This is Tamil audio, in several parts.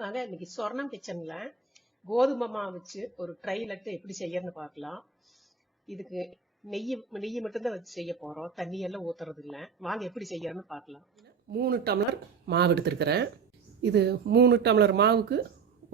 வாங்க இன்னைக்கு சொர்ணம் கிச்சன்ல கோதுமை மாவு வச்சு ஒரு ட்ரை லட்டு எப்படி செய்யறதுன்னு பார்க்கலாம். இதுக்கு நெய் நெய் மட்டும்தான் வச்சு செய்ய போகிறோம் தண்ணியெல்லாம் ஊற்றுறது இல்லை. வாங்க எப்படி செய்யறதுன்னு பார்க்கலாம். மூணு டம்ளர் மாவு எடுத்திருக்கிறேன். இது மூணு டம்ளர் மாவுக்கு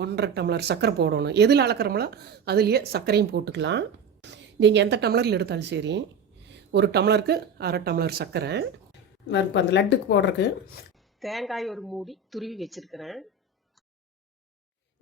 ஒன்றரை டம்ளர் சர்க்கரை போடணும். எதில் அளக்குறோமோ அதுலேயே சர்க்கரையும் போட்டுக்கலாம். நீங்கள் எந்த டம்ளரில் எடுத்தாலும் சரி ஒரு டம்ளருக்கு அரை டம்ளர் சர்க்கரை. இப்போ அந்த லட்டுக்கு போடுறதுக்கு தேங்காய் ஒரு மூடி துருவி வச்சுருக்கிறேன்.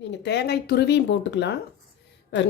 நீங்கள் தேங்காய் துருவியும் போட்டுக்கலாம்.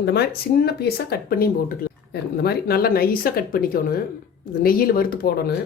இந்த மாதிரி சின்ன பீஸாக கட் பண்ணியும் போட்டுக்கலாம். இந்த மாதிரி நல்லா நைஸாக கட் பண்ணிக்கணும். இது நெய்யில் வறுத்து போடணும்.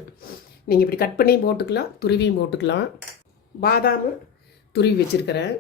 நீங்கள் இப்படி கட் பண்ணியும் போட்டுக்கலாம் துருவியும் போட்டுக்கலாம். பாதாம் துருவி வச்சுருக்கிறேன்.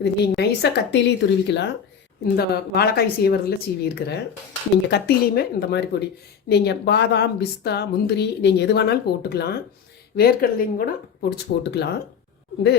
இது நீங்கள் நைஸாக கத்திலையும் துருவிக்கலாம். இந்த வாழைக்காய் சீவறதுல சீவி இருக்கிறேன். நீங்கள் கத்திலையுமே இந்த மாதிரி பொடி. நீங்கள் பாதாம் பிஸ்தா முந்திரி நீங்கள் எது வேணாலும் போட்டுக்கலாம். வேர்க்கடலையும் கூட பொடிச்சு போட்டுக்கலாம். இது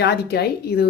ஜாதிக்காய். இது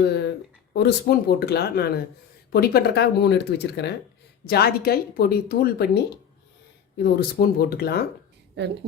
ஒரு ஸ்பூன் போட்டுக்கலாம். நான் பொடி பண்ணுறக்காக மூணு எடுத்து வச்சுருக்கிறேன். ஜாதிக்காய் பொடி தூள் பண்ணி இது ஒரு ஸ்பூன் போட்டுக்கலாம்.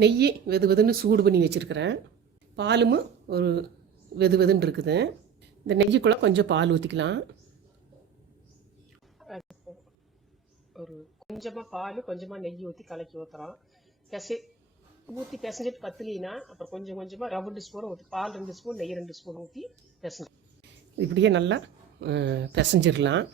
நெய் வெது வெதுன்னு சூடு பண்ணி வச்சுருக்கிறேன். பாலும் ஒரு வெது வெதுன்னு இருக்குது. இந்த நெய்யுக்குள்ளே கொஞ்சம் பால் ஊற்றிக்கலாம் ஒரு கொஞ்சமாக பால் கொஞ்சமாக நெய் ஊற்றி கலக்கி ஊற்றுறோம் பெசை ஊற்றி பிசைஞ்சிட்டு பத்தலினா அப்புறம் கொஞ்சம் கொஞ்சமாக ரவுண்டு ஸ்பூன் ஊற்றி பால் ரெண்டு ஸ்பூன் நெய் ரெண்டு ஸ்பூன் ஊற்றி பிசைஞ்சு இப்படியே நல்லா பிசைஞ்சிடலாம்.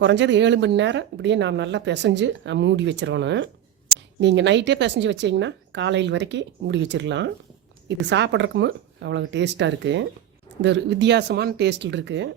குறைஞ்சது ஏழு மணி நேரம் இப்படியே நாம் நல்லா பிசைஞ்சு மூடி வச்சிடணும் நீங்கள் நைட்டே பிசைஞ்சு வச்சிங்கன்னா காலையில் வரைக்கும் மூடி வச்சிடலாம். இது சாப்பிட்றதுக்கும் அவ்வளோ டேஸ்ட்டாக இருக்குது இந்த ஒரு வித்தியாசமான டேஸ்ட்டில் இருக்குது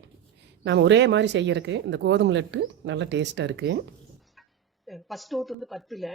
நாம் ஒரே மாதிரி செய்யறதுக்கு இந்த கோதுமை லட்டு நல்ல டேஸ்ட்டாக இருக்குது ஃபஸ்ட் ஊற்று வந்து பத்தில்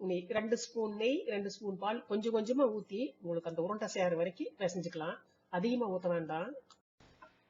நெய் ரெண்டு ஸ்பூன் நெய் ரெண்டு ஸ்பூன் பால் கொஞ்சம் கொஞ்சமாக ஊற்றி உங்களுக்கு அந்த உருண்டை சேர வரைக்கும் பிசைஞ்சுக்கலாம். அதிகமாக ஊற்ற வேண்டாம்.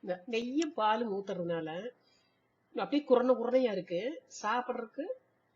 இந்த நெய்யும் பாலும் ஊத்துறதுனால அப்படியே குறண குறணையா இருக்கு. சாப்பிட்றதுக்கு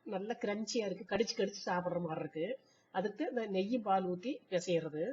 நல்ல கிரன்ச்சியா இருக்கு. கடிச்சு கடிச்சு சாப்பிட்ற மாதிரி இருக்கு. அதுக்கு இந்த நெய்யும் பால் ஊற்றி பிசைறது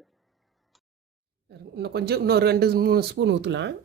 இன்னும் கொஞ்சம் இன்னொரு ரெண்டு மூணு ஸ்பூன் ஊற்றலாம்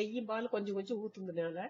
நெய்யும் பால் கொஞ்சம் கொஞ்சம் ஊற்றுனதுனால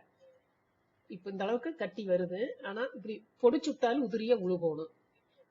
இப்போ இந்த அளவுக்கு கட்டி வருது. ஆனா இப்படி பொடிச்சு விட்டாலும் உதிரியா உழுகணும்.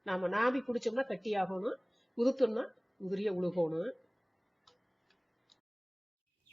நாம நாபி பிடிச்சோம்னா கட்டி ஆகணும் உதுத்தோம்னா உதிரியா உழுகணும்.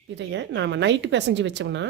இதைய நாம் நைட்டு பிசைஞ்சு வச்சோம்னா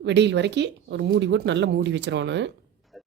வெடியில் வரைக்கும் ஒரு மூடி போட்டு நல்லா மூடி வச்சிடணும்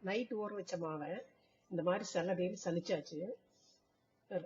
நைட்டு ஊற வச்ச மாவை இந்த மாதிரி சல்லடையில் சலிச்சாச்சு.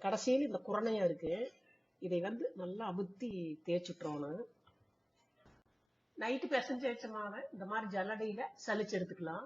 கடைசியில் இந்த குரணையா இருக்கு. இதை வந்து நல்லா அமுத்தி தேய்ச்சுட்றோணும் நைட்டு பிசைஞ்சு வச்ச மாவை இந்த மாதிரி ஜல்லடையில் சலிச்சு எடுத்துக்கலாம்.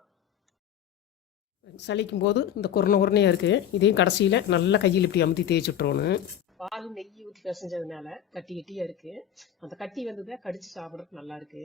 சலிக்கும் போது இந்த குரண குரணையாக இருக்குது இதையும் கடைசியில் நல்லா கையில் இப்படி அமுத்தி தேய்ச்சுட்றோணும் பால் நெய் ஊற்றி பிசைஞ்சதுனால கட்டி கட்டியாக இருக்குது அந்த கட்டி வந்ததை கடிச்சு சாப்பிட்றதுக்கு நல்லா இருக்கு.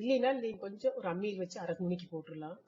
இல்லைன்னா நீங்கள் கொஞ்சம் ஒரு அம்மியில் வச்சு அரை மணிக்கு போட்டுடலாம்.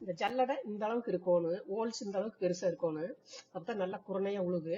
இந்த ஜல்லடை இந்த அளவுக்கு இருக்கணும் ஓல்ஸ் இந்த அளவுக்கு பெருசாக இருக்கணும் அப்பதான் நல்லா குரணையாக உழுகு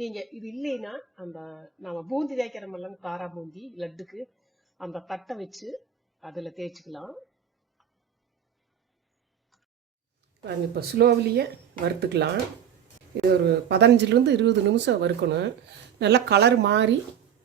நீங்கள் இது இல்லைன்னா அந்த நம்ம பூந்தி தேய்க்கிற மாதிரிலாம் காரா பூந்தி லட்டுக்கு அந்த தட்டை வச்சு அதில் தேய்ச்சிக்கலாம். பாருங்க இப்போ ஸ்லோவிலேயே வறுத்துக்கலாம். இது ஒரு பதினஞ்சுலேருந்து இருபது நிமிஷம் வறுக்கணும். நல்லா கலர் மாறி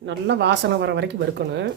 நல்லா வாசனை வர வரைக்கும் வறுக்கணும்.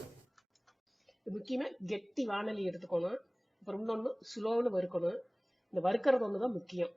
முக்கியமாக கெட்டி வானலி எடுத்துக்கணும். அப்புறம் இன்னொன்று ஸ்லோவில் வறுக்கணும். இந்த வறுக்கிறது ஒன்று தான் முக்கியம்.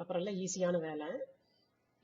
அப்புறம் எல்லாம் ஈஸியான வேலை.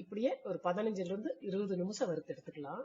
இப்படியே ஒரு பதினஞ்சுலேருந்து இருபது நிமிஷம் வறுத்து எடுத்துக்கலாம்.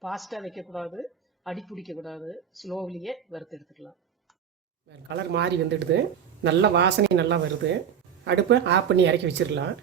ஃபாஸ்ட்டாக வைக்கக்கூடாது. அடி பிடிக்கக்கூடாது. ஸ்லோவிலேயே வறுத்து எடுத்துக்கலாம். கலர் மாறி வந்துடுது. நல்ல வாசனை நல்லா வருது. அடுப்பை ஆஃப் பண்ணி இறக்கி வச்சிடலாம்.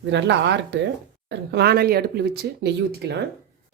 இது நல்லா ஆறுட்டு வானலி அடுப்பில் வச்சு நெய் ஊற்றிக்கலாம்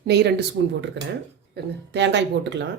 நெய் ரெண்டு ஸ்பூன் போட்டிருக்கிறேன். தேங்காய் போட்டுக்கலாம்.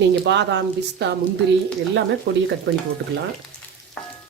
நீங்கள் பாதாம் பிஸ்தா முந்திரி எல்லாமே பொடியை கட் பண்ணி போட்டுக்கலாம்.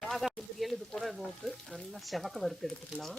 பாதாம் முந்திரி எல்லாம் இது கூட போட்டு நல்லா செவக்க வறுத்து எடுத்துக்கலாம்.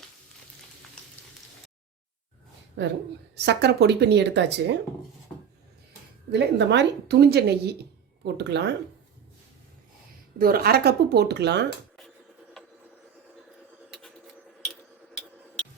சர்க்கரை பொடி பண்ணி எடுத்தாச்சு. இதில் இந்த மாதிரி துணிஞ்ச நெய் போட்டுக்கலாம். இது ஒரு அரை கப்பு போட்டுக்கலாம்.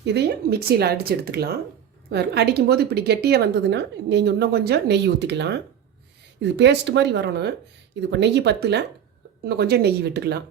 இதையும் மிக்சியில் அடித்து எடுத்துக்கலாம். வரும். அடிக்கும்போது இப்படி கெட்டியாக வந்ததுன்னா நீங்கள் இன்னும் கொஞ்சம் நெய் ஊற்றிக்கலாம் இது பேஸ்ட் மாதிரி வரணும். இது இப்போ நெய் பத்தில் இன்னும் கொஞ்சம் நெய் விட்டுக்கலாம்.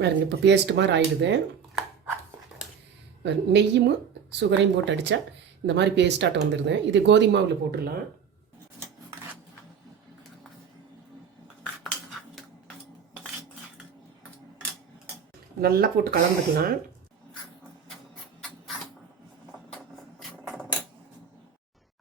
வேறுங்க இப்போ பேஸ்ட் மாதிரி ஆயிடுது. நெய்யும் சுகரையும் போட்டு அடித்தா இந்த மாதிரி பேஸ்டாட்டம் வந்துடுது இது கோதுமை மாவில் போட்டுடலாம். நல்லா போட்டு கலந்துக்கலாம்.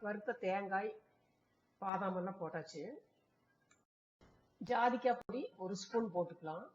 வறுத்த தேங்காய் பாதாம் எல்லாம் போட்டாச்சு. ஜாதிக்காய் பொடி ஒரு ஸ்பூன் போட்டுக்கலாம்.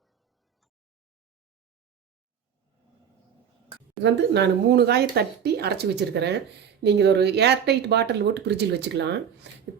இது வந்து நான் மூணு காயை தட்டி அரைச்சி வச்சுருக்கிறேன். நீங்கள் ஒரு ஏர்டைட் பாட்டில் போட்டு ஃப்ரிட்ஜில் வச்சுக்கலாம்.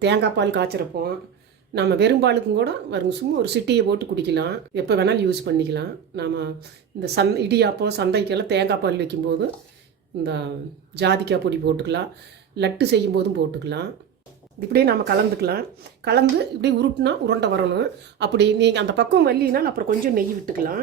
தேங்காய் பால் காய்ச்சறப்போ நம்ம வெறும் பாலுக்கும் கூட வருங்க சும்மா ஒரு சிட்டியை போட்டு குடிக்கலாம். எப்போ வேணாலும் யூஸ் பண்ணிக்கலாம். நாம் இந்த சந் இடியாப்பம் சந்தைக்கெல்லாம் தேங்காய் பால் வைக்கும்போது இந்த ஜாதிக்காய் பொடி போட்டுக்கலாம். லட்டு செய்யும் போதும் போட்டுக்கலாம். இப்படியே நம்ம கலந்துக்கலாம். கலந்து இப்படி உருட்டுனா உருண்டை வரணும். அப்படி நீங்கள் அந்த பக்கம் வரலினால் அப்புறம் கொஞ்சம் நெய் விட்டுக்கலாம்.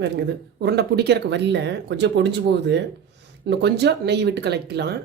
பாருங்க இது. உருண்டை பிடிக்கிறதுக்கு வரல. கொஞ்சம் பொடிஞ்சு போகுது. இன்னும் கொஞ்சம் நெய் விட்டு கலக்கலாம்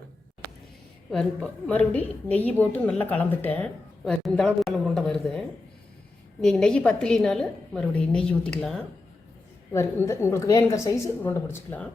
வரும் இப்போ மறுபடி நெய் போட்டு நல்லா கலந்துட்டேன். இந்த அளவுக்கு நல்ல உருண்டை வருது. நீங்கள் நெய் பத்துலினாலும் மறுபடியும் நெய் ஊற்றிக்கலாம் வரு இந்த உங்களுக்கு வேணுங்கிற சைஸ் உருண்டை பிடிச்சிக்கலாம்.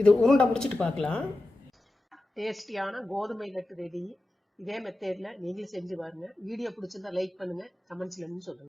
இது உருண்டை பிடிச்சிட்டு பார்க்கலாம். டேஸ்டியான கோதுமை லட்டு ரெடி இதே மெத்தேடில் நீங்களும் செஞ்சு பாருங்கள் வீடியோ பிடிச்சிருந்தா லைக் பண்ணுங்கள் கமெண்ட்ஸ்லன்னு சொல்லுங்கள்